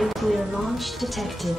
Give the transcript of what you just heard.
nuclear launch detected.